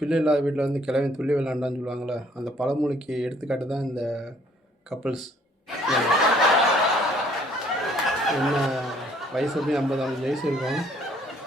பிள்ளை இல்லாத வீட்டில் வந்து கிழவன் துள்ளி விளாண்டான்னு சொல்லுவாங்களே அந்த பழமொழிக்கு எடுத்துக்காட்டு தான் இந்த கப்புள்ஸ் என்ன வயசு எப்படி ஐம்பது ஐம்பது வயசு இருக்கும்.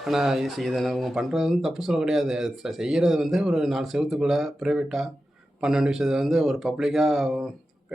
ஆனால் இதை அவங்க பண்ணுறது வந்து தப்பு சொல்ல கிடையாது. செய்கிறது வந்து ஒரு நாலு செவத்துக்குள்ளே ப்ரைவேட்டாக பண்ண வேண்டிய விஷயத்தை வந்து ஒரு பப்ளிக்காக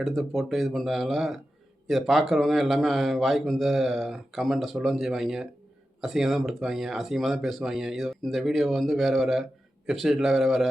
எடுத்து போட்டு இது பண்ணுறாங்களா இதை பார்க்குறவங்க எல்லாமே வாய்க்கு வந்து கமெண்ட்டை சொல்லவும் செய்வாங்க. அசிங்கம் தான் படுத்துவாங்க. அசிங்கமாக தான் பேசுவாங்க. இது இந்த வீடியோவை வந்து வேறு வேறு வெப்சைட்டில் வேறு வேறு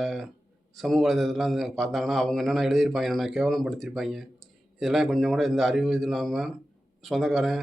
சமூக வலைதளத்தெலாம் பார்த்தாங்கன்னா அவங்க என்னென்ன எழுதியிருப்பாங்க என்னென்ன கேவலப்படுத்தியிருப்பாங்க இதெல்லாம் கொஞ்சம் கூட எந்த அறிவு இது இல்லாமல் சொந்தக்காரன்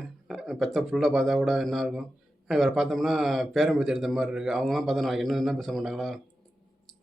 பெத்த ஃபுல்லாக பார்த்தா கூட என்ன இருக்கும். இவரை பார்த்தோம்னா பேரம்பேத்தி எடுத்த மாதிரி இருக்குது. அவங்களாம் பார்த்தா நாளைக்கு என்ன என்ன பேச மாட்டாங்களா?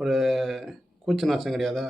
ஒரு கூச்ச நாச்சம் கிடையாதா?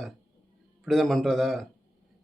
இப்படி தான் பண்ணுறதா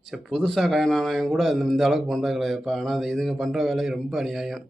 சரி புதுசாக கல்யாணம் கூட இந்த இந்த அளவுக்கு பண்ணுறது கிடையாதுப்பா ஆனால் அந்த இதுங்க பண்ணுற வேலை ரொம்ப அநியாயம்.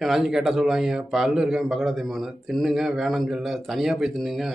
என் அஞ்சு கேட்டால் சொல்லுவாங்க பல்லு இருக்கேன் பக்கடா தேய்மானு தின்னுங்க வேணாம்னு சொல்ல தனியாக போய் தின்னுங்க.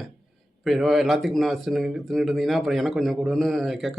இப்போ எல்லாத்துக்கும் முன்னாடி தின்னு தின்னுட்டு இருந்தீங்கன்னா அப்புறம் எனக்கு கொஞ்சம் கொடுன்னு கேட்க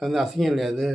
அது வந்து அசிங்கம் இல்லையா அது?